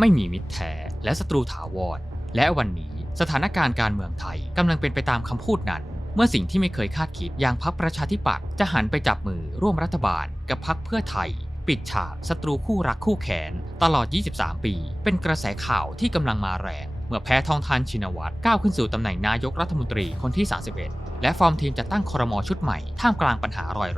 ไม่มีมิตรแท้และศัตรูถาวร และวันนี้สถานการณ์การเมืองไทยกำลังเป็นไปตามคำพูดนั้น เมื่อสิ่งที่ไม่เคยคาดคิดอย่างพักประชาธิปัตย์จะหันไปจับมือร่วมรัฐบาล กับพักเพื่อไทย ปิดฉากศัตรูคู่รักคู่แขน ตลอด 23 ปี เป็นกระแสข่าวที่กำลังมาแรง เมื่อแพ้ทองทานชินวัตรก้าวขึ้นสู่ตำแหน่งนายกรัฐมนตรีคนที่ 31 และฟอร์มทีมจะตั้งครมชุดใหม่ ท่ามกลางปัญหารอย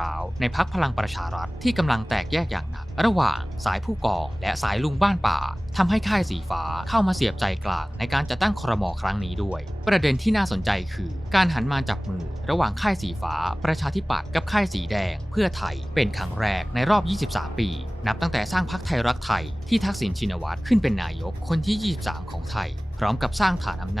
ร้าว ในพักพลังประชารัฐที่กำลังแตกแยกอย่างหนัก ระหว่างสายผู้กอง และสายลุงบ้านป่าทำให้ค่ายสีฟ้าเข้ามาเสียบใจกลาง ในการจัดตั้งครมครั้งนี้ด้วย ประเด็นที่น่าสนใจคือ การหันมาจับมือ ระหว่างค่ายสีฟ้า ประชาธิปัตย์กับค่ายสีแดง เพื่อไทยเป็นครั้งแรกในรอบ 23 ปี นับตั้งแต่สร้างพักไทยรักไทยที่ทักษิณชินวัตรขึ้นเป็นนายกคนที่ 23 ของไทย พร้อมกับสร้างฐานอำ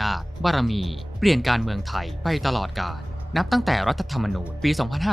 นาจบารมี เปลี่ยนการเมืองไทยไปตลอดกาล นับตั้งแต่รัฐธรรมนูญปี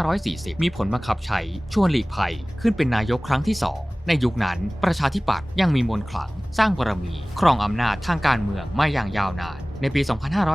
2540 มีผลบังคับใช้ชวนหลีกภัย ขึ้นเป็นนายกครั้งที่ 2 ในยุคนั้นประชาธิปัตย์ยังมีมนขลัง สร้างบารมี ครองอำนาจทางการเมืองมาอย่างยาวนาน ในปี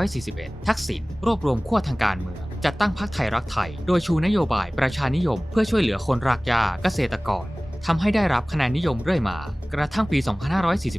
2541 ทักษิณรวบรวมขั้วทางการเมืองจัดตั้งพรรคไทยรักไทย โดยชูนโยบายประชานิยม เพื่อช่วยเหลือคนรากหญ้าเกษตรกรทำให้ได้รับคะแนนนิยมเรื่อยมา กระทั่งปี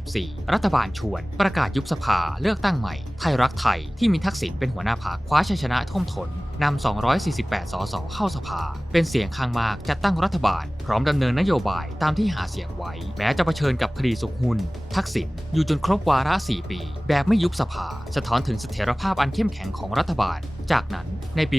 2544 รัฐบาลชวน ประกาศยุบสภาเลือกตั้งใหม่ ไทยรักไทยที่มีทักษิณเป็นหัวหน้าพรรคคว้าชัยชนะท่วมทนน นำ 248 สส เข้าสภา เป็นเสียงข้างมากจัดตั้งรัฐบาล พร้อมดำเนินนโยบายตามที่หาเสียงไว้ แม้จะเผชิญกับคดีสุกหุนทักษิณอยู่จนครบวาระ 4 ปี แบบไม่ยุบสภา สะท้อนถึงเสถียรภาพอันเข้มแข็งของรัฐบาล จากนั้นในปี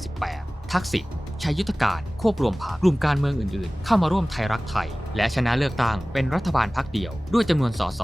2548 ทักษิณใช้ยุทธการควบรวมพรรคกลุ่มการเมืองอื่นๆ เข้ามาร่วมไทยรักไทย และชนะเลือกตั้งเป็นรัฐบาลพรรคเดียวด้วยจำนวนสส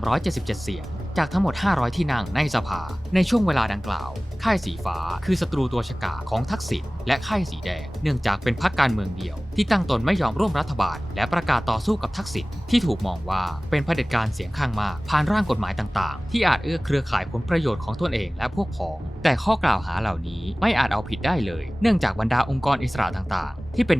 377 เสียง จากทั้งหมด 500 ที่นั่งในสภา ในช่วงเวลาดังกล่าว ค่ายสีฟ้าคือศัตรูตัวฉกาจของทักษิณ และค่ายสีแดง เนื่องจากเป็นพรรคการเมืองเดียว ที่ตั้งตนไม่ยอมร่วมรัฐบาล และประกาศต่อสู้กับทักษิณที่ถูกมองว่าเป็นเผด็จการเสียงข้างมาก ผ่านร่างกฎหมายต่างๆ ที่อาจเอื้อเครือข่ายผลประโยชน์ของตนเองและพวกพ้อง แต่ข้อกล่าวหาเหล่านี้ไม่อาจเอาผิดได้เลย เนื่องจากบรรดาองค์กรอิสระต่างๆ ที่เป็น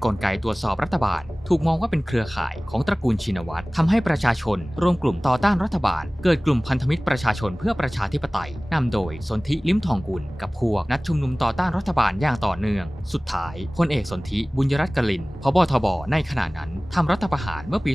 นกลไกตรวจสอบรัฐบาล ถูกมองว่าเป็นเครือข่ายของตระกูลชินวัตรทำให้ประชาชนรวมกลุ่มต่อต้านรัฐบาล เกิดกลุ่มพันธมิตรประชาชนเพื่อประชาธิปไตยนำโดยสนธิลิ้มทองกุลกับพวกนัดชุมนุมต่อต้านรัฐบาลอย่างต่อเนื่องสุดท้ายพลเอกสนธิบุญยรัตน์กลินพบทบในขณะนั้นทำรัฐประหารเมื่อปี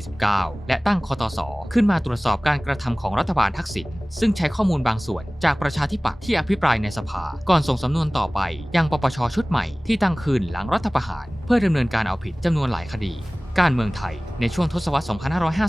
2549 และตั้งคอตสขึ้นมาตรวจสอบการกระทำของรัฐบาลทักษิณซึ่งใช้ข้อมูลบางส่วนจากประชาธิปัตย์ที่อภิปรายในสภา ก่อนส่งสำนวนต่อไป ยังปปชชุดใหม่ที่ตั้งขึ้นหลังรัฐประหาร เพื่อดำเนินการเอาผิดจำนวนหลายคดี การเมืองไทยในช่วงทศวรรษ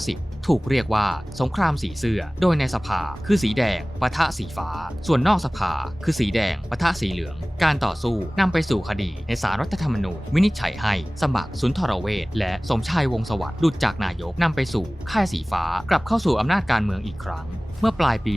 2550 ถูกเรียกว่าสงครามสีเสื้อ โดยในสภาคือสีแดงปะทะสีฟ้า ส่วนนอกสภาคือสีแดงปะทะสีเหลือง การต่อสู้นำไปสู่คดีในศาลรัฐธรรมนูญวินิจฉัยให้สมัครสุนทรเวชและสมชายวงสวัสดิ์หลุดจากนายกนำไปสู่ค่ายสีฟ้ากลับเข้าสู่อำนาจการเมืองอีกครั้ง เมื่อปลายปี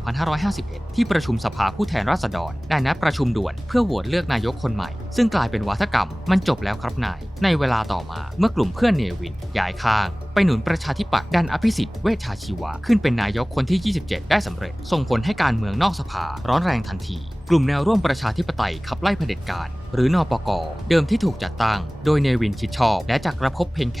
2551 ที่ประชุมสภาผู้แทนราษฎร ได้นัดประชุมด่วนเพื่อโหวตเลือกนายกคนใหม่ ซึ่งกลายเป็นวัฒกรรมมันจบแล้วครับนาย ในเวลาต่อมาเมื่อกลุ่มเพื่อนเนวินย้ายข้าง ไปหนุนประชาธิปัตย์ดันอภิสิทธิ์เวชชาชีวะ ขึ้นเป็นนายกคนที่ 27 ได้สำเร็จ ส่งผลให้การเมืองนอกสภา ร้อนแรงทันที กลุ่มแนวร่วมประชาธิปไตยขับไล่เผด็จการ หรือนอปก เดิมที่ถูกจัดตั้ง โดยเนวินชิดชอบ และจักรภพเพ็ญแข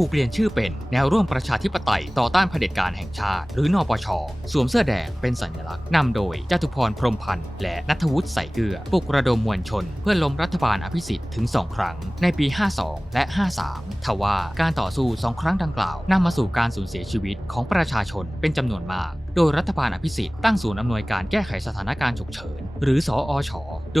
ถูกเปลี่ยนชื่อเป็นแนวร่วมประชาธิปไตยต่อต้านเผด็จการแห่งชาติ หรือนปช สวมเสื้อแดงเป็นสัญลักษณ์นำโดยจตุพรพรมพันธ์และนัทวุฒิใส่เกลือปลุกระดมมวลชน เพื่อล้มรัฐบาลอภิสิทธิ์ถึง 2 ครั้ง ในปี 52 และ 53ทว่าการต่อสู้สองครั้งดังกล่าวนำมาสู่การสูญเสียชีวิตของประชาชนเป็นจำนวนมาก โดยรัฐบาลอภิสิทธิ์ตั้งศูนย์อำนวยการแก้ไขสถานการณ์ฉุกเฉิน หรือสออช โด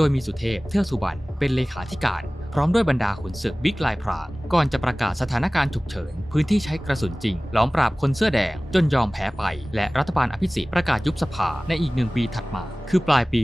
ยมีสุเทพเทือกสุบรรณเป็นเลขาธิการ พร้อมด้วยบรรดาขุนศึกบิ๊กลายพรางก่อนจะประกาศสถานการณ์ฉุกเฉิน พื้นที่ใช้กระสุนจริง ล้อมปราบคนเสื้อแดง จนยอมแพ้ไป และรัฐบาลอภิสิทธิ์ประกาศยุบสภาในอีกหนึ่งปีถัดมา คือปลายปี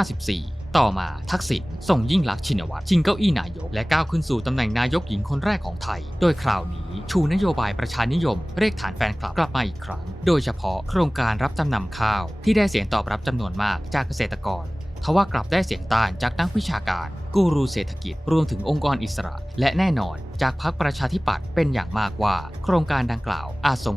2554ต่อมาทักษิณส่งยิ่งลักษณ์ชินวัตรชิงเก้าอี้นายก และก้าวขึ้นสู่ตำแหน่งนายกหญิงคนแรกของไทย โดยคราวนี้ชูนโยบายประชานิยม เรียกฐานแฟนคลับกลับมาอีกครั้ง โดยเฉพาะโครงการรับจำนำข้าว ที่ได้เสียงตอบรับจำนวนมากจากเกษตรกร ทว่ากลับได้เสียงต้านจากนักวิชาการ กูรูเศรษฐกิจ รวมถึงองค์กรอิสระ และแน่นอน จากพรรคประชาธิปัตย์เป็นอย่างมากว่า โครงการดังกล่าวอาจส่ง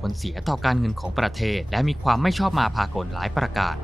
ผลเสียต่อการเงินของประเทศ และมีความไม่ชอบมาพากลหลายประการ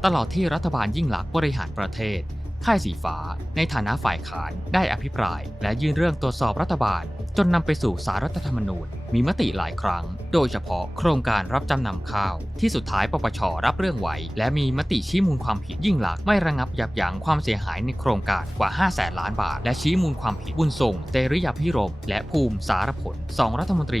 ตลอดที่รัฐบาลยิ่งหลักบริหารประเทศ ค่ายสีฟ้า ในฐานะฝ่ายค้านได้อภิปราย และยื่นเรื่องตรวจสอบรัฐบาล จนนำไปสู่สารรัฐธรรมนูญ มีมติหลายครั้ง โดยเฉพาะโครงการรับจำนำข้าว ที่สุดท้ายปปชรับเรื่องไว้ และมีมติชี้มูลความผิดยิ่งหลักไม่ระงับยับยั้งความเสียหายในโครงการกว่า 5 0 0แสนล้านบาท และชี้มูลความผิดบุญส่งเตริยพิรม และภูมิสารผลสองรัฐมนตรี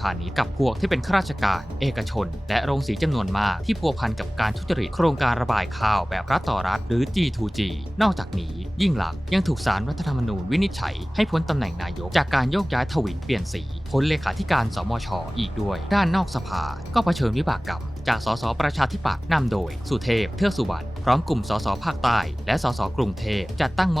พาณิชย์กับพวกที่เป็นข้าราชการ เอกชน และโรงสีจำนวนมากที่พัวพันกับการทุจริตโครงการระบายข้าวแบบรัฐต่อรัฐหรือ G2G นอกจากนี้ ยิ่งหลักยังถูกสารรัฐธรรมนูญวินิจฉัย ให้พ้นตำแหน่งนายกจากการโยกย้ายทวินเปลี่ยนสี พ้นเลขาธิการสมชอีกด้วย ด้านนอกสภาก็เผชิญวิบากกรรม จากสสประชาธิปัตย์นำโดย สุเทพ เทือกสุวรรณ ร้อมกลุ่มสสภาคใต้และสสกรุงเทพจัดตั้งม็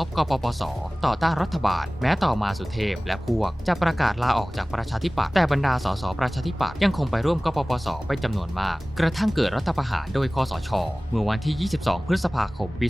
อบกปปส ต่อต้านรัฐบาล แม้ต่อมาสุเทพและพวกจะประกาศลาออกจากประชาธิปัตย์แต่บรรดาสสประชาธิปัตย์ยังคงไปร่วมกปปสเป็นจำนวนมาก กระทั่งเกิดรัฐประหารโดยคอสช เมื่อวันที่ 22 พฤษภาคม ปี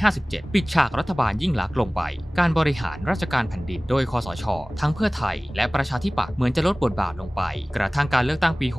2557 ปิดฉากรัฐบาลยิ่งลักษณ์ลงไป การบริหารราชการแผ่นดินโดยคอสช ทั้งเพื่อไทย และประชาธิปัตย์เหมือนจะลดบทบาทลงไป กระทั่งการเลือกตั้งปี 62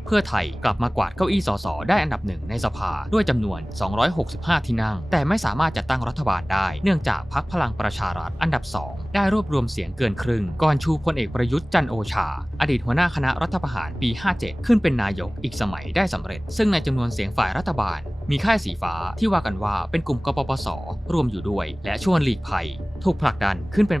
เพื่อไทยกลับมากวาดเก้าอี้สสได้อันดับหนึ่งในสภาด้วยจำนวน2 6 265 ที่นั่ง แต่ไม่สามารถจัดตั้งรัฐบาลได้ เนื่องจากพักพลังประชารัฐอันดับ 2 ได้รวบรวมเสียงเกินครึ่ง ก่อนชูพลเอกประยุทธ์จันโอชา อดีตหัวหน้าคณะรัฐประหารปี 57 ขึ้นเป็นนายกอีกสมัยได้สำเร็จ ซึ่งในจำนวนเสียงฝ่ายรัฐบาล มีค่ายสีฟ้าที่ว่ากันว่าเป็นกลุ่มกปปส รวมอยู่ด้วย และชวนหลีกภัย ถูกผลักดันขึ้นเป็น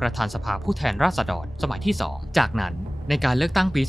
ประธานสภาผู้แทนราษฎรสมัยที่ 2 จากนั้นในการเลือกตั้งปี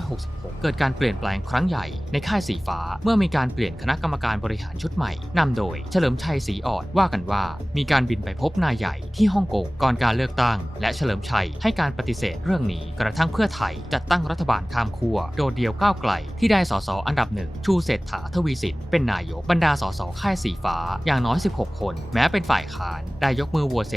2566 เกิดการเปลี่ยนแปลงครั้งใหญ่ในค่ายสีฟ้า เมื่อมีการเปลี่ยนคณะกรรมการบริหารชุดใหม่นำโดยเฉลิมชัยศรีอ่อนว่ากันว่า มีการบินไปพบนายใหญ่ที่ฮ่องกงก่อนการเลือกตั้ง และเฉลิมชัยให้การปฏิเสธเรื่องนี้กระทั่งเพื่อไทยจัดตั้งรัฐบาลข้ามขั้วโดดเดียวก้าวไกลที่ได้สสอันดับหนึ่งชูเศรษฐาทวีสินเป็นนายกบรรดาสสค่ายสีฟ้า อย่างน้อย 16 คน แม้เป็นฝ่ายค้านได้ยกมือโหวตเศร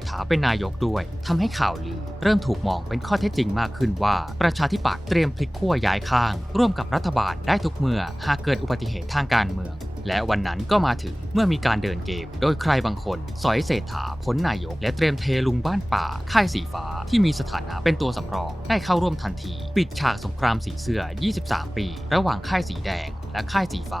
ษฐาเป็นนายกด้วยทำให้ข่าวลือ เริ่มถูกมองเป็นข้อเท็จจริงมากขึ้นว่าประชาธิปัตย์เตรียมพลิกขั้วย้ายข้างร่วมกับรัฐบาลได้ทุกเมื่อหากเกิดอุบัติเหตุทางการเมือง และวันนั้นก็มาถึงเมื่อมีการเดินเกม โดยใครบางคนสอยเศรษฐาพ้นนายก และเตรียมเทลุงบ้านป่า ค่ายสีฟ้าที่มีสถานะเป็นตัวสำรองได้เข้าร่วมทันที ปิดฉากสงครามสีเสื้อ 23 ปี ระหว่างค่ายสีแดง และค่ายสีฟ้า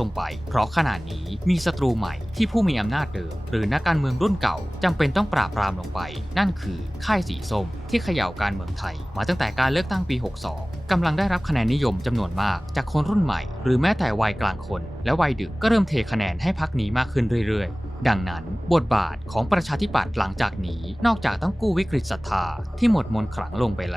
ลงไป เพราะขณะนี้มีศัตรูใหม่ที่ผู้มีอำนาจเดิม หรือนักการเมืองรุ่นเก่าจำเป็นต้องปราบปรามลงไป นั่นคือค่ายสีส้มที่เขย่าการเมืองไทย มาตั้งแต่การเลือกตั้งปี 62กำลังได้รับคะแนนนิยมจำนวนมาก จากคนรุ่นใหม่ หรือแม้แต่วัยกลางคน และวัยดึกก็เริ่มเทคะแนนให้พักนี้มากขึ้นเรื่อยๆ ดังนั้นบทบาทของประชาธิปัตย์หลังจากนี้นอกจากต้องกู้วิกฤตศรัทธาที่หมดมนขลังลงไปแ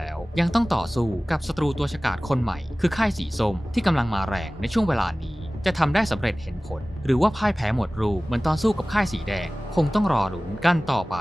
ล้ว ยังต้องต่อสู้กับศัตรูตัวฉกาจคนใหม่ คือค่ายสีส้มที่กำลังมาแรงในช่วงเวลานี้ จะทำได้สำเร็จเห็นผล หรือว่าพ่ายแพ้หมดรูปเหมือนตอนสู้กับค่ายสีแดง คงต้องรอลุ้นกันต่อไป